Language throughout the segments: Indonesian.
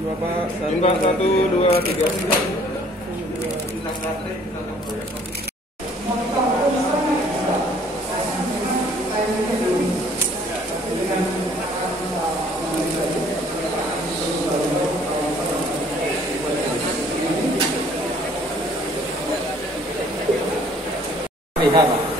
Bapak, Pak, satu, dua, tiga.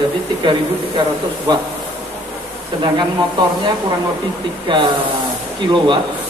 Jadi 3.300 watt. Sedangkan motornya kurang lebih 3 kilowatt.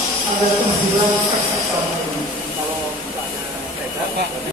ada penghasilan seks kalau misalnya saya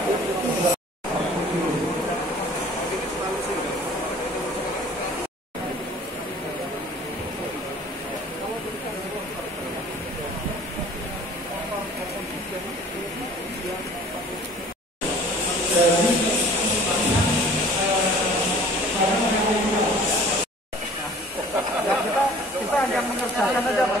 kita hanya mengerjakan aja Pak.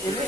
Ini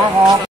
Oh,